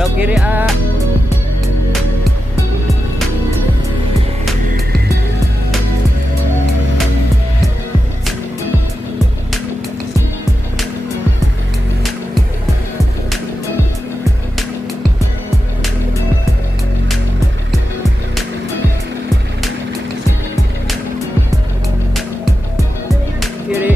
belok kiri A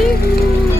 Woohoo.